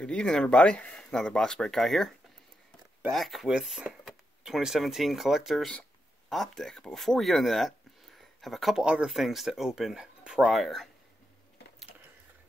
Good evening, everybody. Another box break guy here. Back with 2017 Collectors Optic. But before we get into that, I have a couple other things to open prior.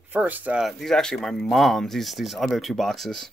First, uh, these are actually my mom's. These these other two boxes.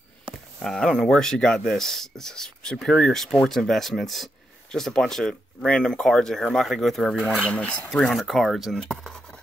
Uh, I don't know where she got this. It's Superior Sports Investments. Just a bunch of random cards in here. I'm not going to go through every one of them. It's 300 cards, and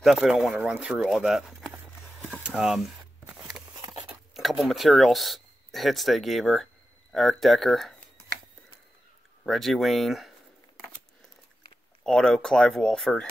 definitely don't want to run through all that. Um, couple materials hits they gave her. Eric Decker, Reggie Wayne, Auto Clive Walford,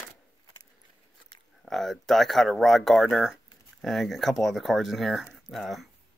uh, die cutter Rod Gardner, and a couple other cards in here. Uh,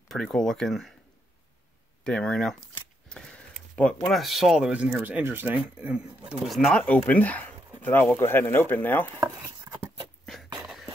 pretty cool looking Dan Marino. But what I saw that was in here was interesting. It was not opened. That I will go ahead and open now.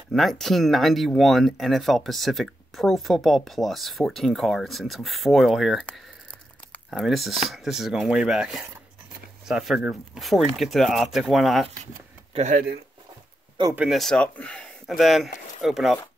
1991 NFL Pacific Pro Football Plus, 14 cards and some foil here. I mean, this is this is going way back. So I figured before we get to the optic, why not go ahead and open this up, and then open up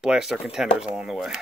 blaster contenders along the way.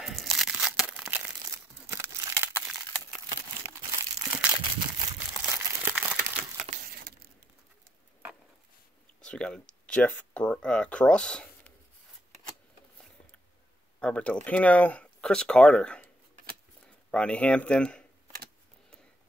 So we got a Jeff uh, Cross, Robert Delpino, Cris Carter, Ronnie Hampton,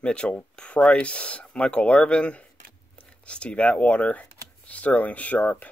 Mitchell Price, Michael Irvin, Steve Atwater, Sterling Sharpe,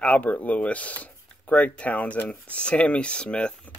Albert Lewis, Greg Townsend, Sammy Smith,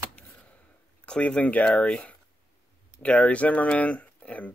Cleveland Gary, Gary Zimmerman, and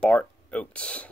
Bart Oates.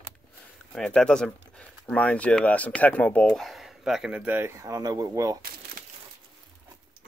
I mean, if that doesn't remind you of uh, some Tecmo Bowl back in the day, I don't know what will.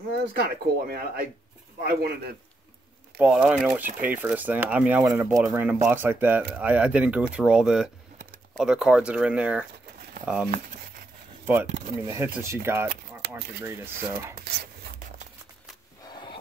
Well, it was kind of cool. I mean, I, I, I wanted to bought. I don't even know what she paid for this thing. I mean, I in and bought a random box like that. I, I didn't go through all the other cards that are in there. Um, but, I mean, the hits that she got aren't the greatest, so...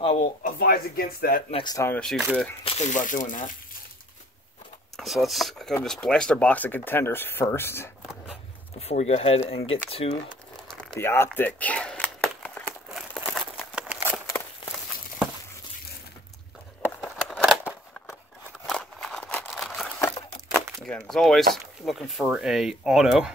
I will advise against that next time if she's going to think about doing that. So let's go to this blaster box of contenders first before we go ahead and get to the optic. As always, looking for a auto,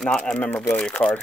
not a memorabilia card.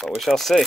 But we shall see.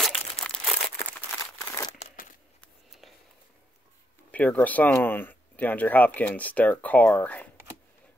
Pierre Garcon, DeAndre Hopkins, Derek Carr,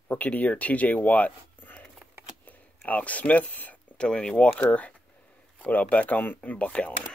Rookie of the Year, TJ Watt, Alex Smith, Delanie Walker, Odell Beckham, and Buck Allen.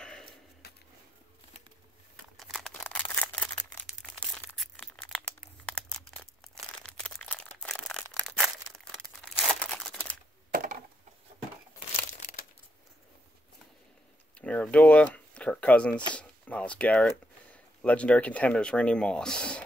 Ameer Abdullah, Kirk Cousins, Myles Garrett, legendary contenders Randy Moss,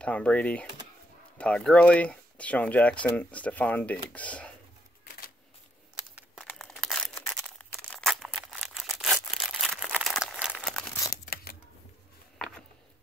Tom Brady, Todd Gurley, Sean Jackson, Stefon Diggs.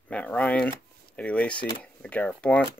Matt Ryan, Eddie Lacy, LeGarrette Blount,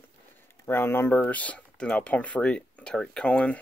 round numbers, Donnel Pumphrey, Tarik Cohen,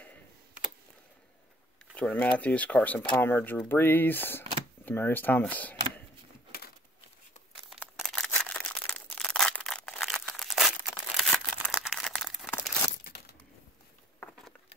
Jordan Matthews, Carson Palmer, Drew Brees, Demaryius Thomas.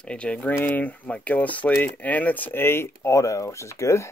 AJ Green, Mike Gillislee, and it's a auto, which is good.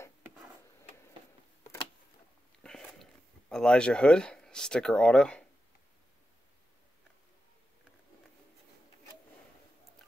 Elijah Hood, sticker auto.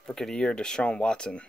Rookie of the Year, Deshaun Watson.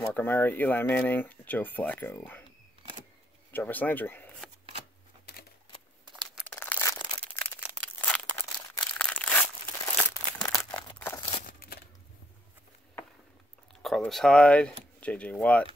Marco Murray, Eli Manning, Joe Flacco. Jarvis Landry. Carlos Hyde, J.J. Watt,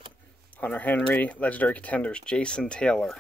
Hunter Henry, legendary contenders Jason Taylor,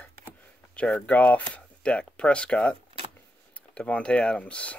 Jared Goff, Dak Prescott, Davante Adams,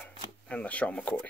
and LeSean McCoy.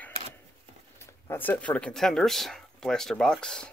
That's it for the contenders. Blaster box.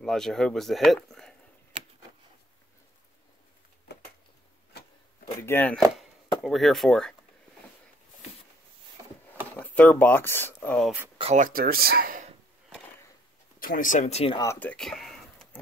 Elijah Hood was the hit. But again, what we're here for. A third box of collectors 2017 Optic.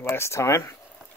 Last time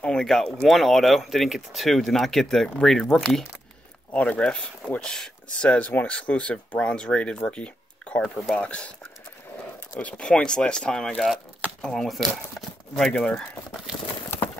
only got one auto. Didn't get the two. Did not get the rated rookie autograph, which says one exclusive bronze rated rookie card per box. Those points last time I got, along with a regular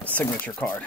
signature card.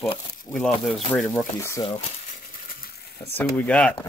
But we love those rated rookies, so let's see what we got.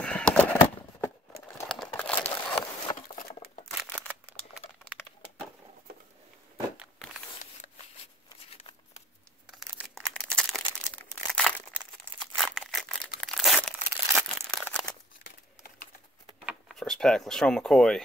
First pack, LeSean McCoy,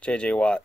J.J. Watt,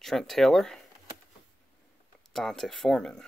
Trent Taylor, D'Onta Foreman,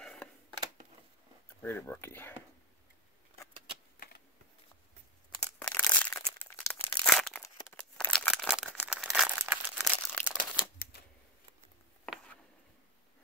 rated rookie.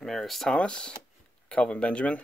Marius Thomas, Kelvin Benjamin,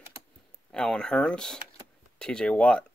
Allen Hurns, TJ Watt.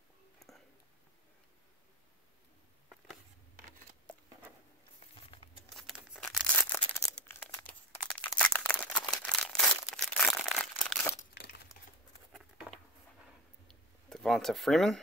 Devonta Freeman,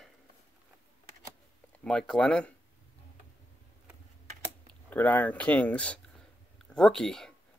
Mike Glennon, Gridiron Kings, rookie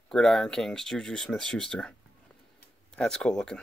Gridiron Kings, Juju Smith Schuster. That's cool looking.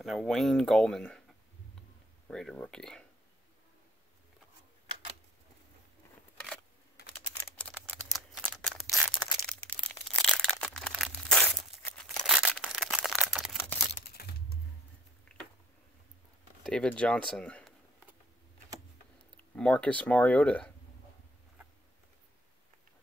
And a Wayne Gallman, rated rookie. David Johnson. Marcus Mariota.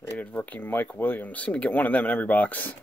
Rated rookie Mike Williams. Seem to get one of them in every box.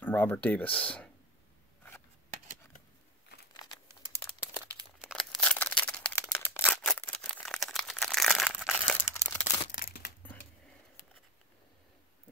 Robert Davis.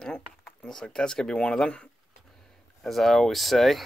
Oh, looks like that's going to be one of them. As I always say,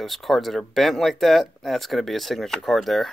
those cards that are bent like that, that's going to be a signature card there.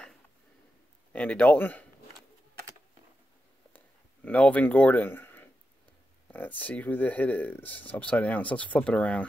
Andy Dalton. Melvin Gordon. Let's see who the hit is. It's upside down, so let's flip it around.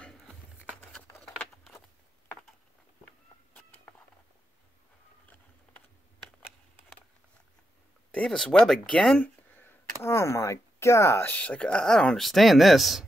Davis Webb again? Oh my gosh. Like I don't understand this.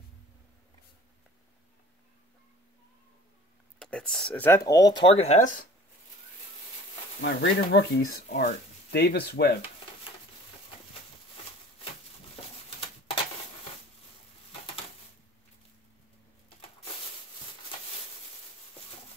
It's is that all Target has? My rated rookies are Davis Webb.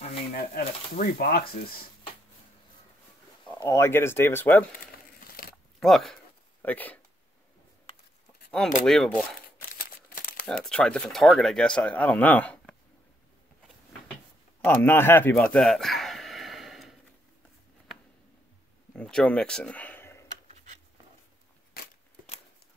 I mean, at, at three boxes, all I get is Davis Webb. Look, like, unbelievable. Yeah, let's try a different target, I guess. I, I don't know. I'm not happy about that. Joe Mixon.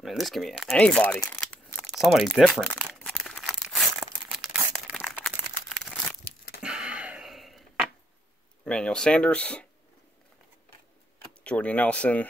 I mean, this can be anybody. Somebody different. Emmanuel Sanders. Jordy Nelson.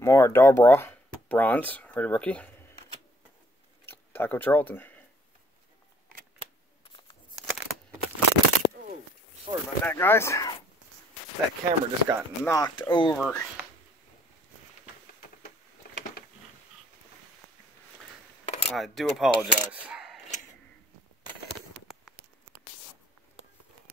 Mara Darbra, bronze, rookie. Taco Charlton. Sorry about that, guys. That camera just got knocked over. I do apologize.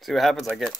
See what happens? I get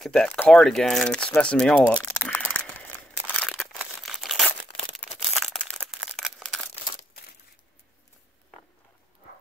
get that card again and it's messing me all up.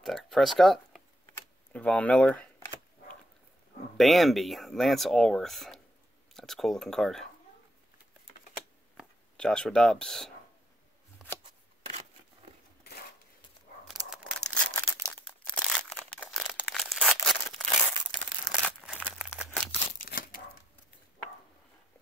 Dak Prescott. Von Miller. Bambi, Lance Alworth. That's a cool looking card. Joshua Dobbs.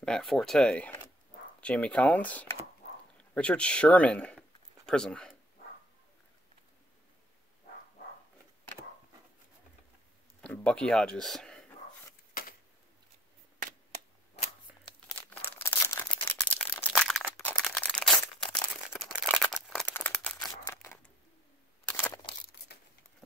Matt Forte. Jamie Collins. Richard Sherman. Prism. Bucky Hodges.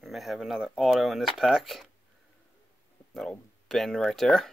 I may have another auto in this pack. That'll bend right there.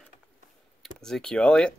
Ezekiel Elliott.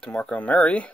DeMarco Murray.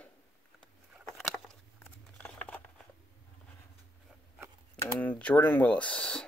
And Jordan Willis.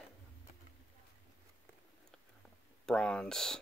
Bronze.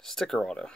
Sticker auto.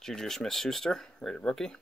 Juju Smith Schuster, rated rookie.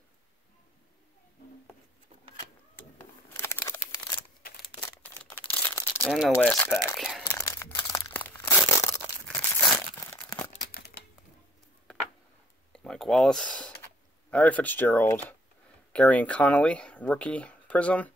And the last pack. Mike Wallace, Larry Fitzgerald, Gary and Connolly, rookie Prism,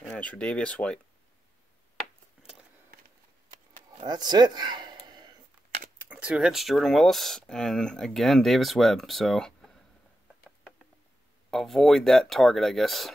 and it's Tre'Davious White. That's it. Two hits, Jordan Willis, and again, Davis Webb. So, avoid that target, I guess.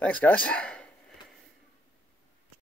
Thanks, guys.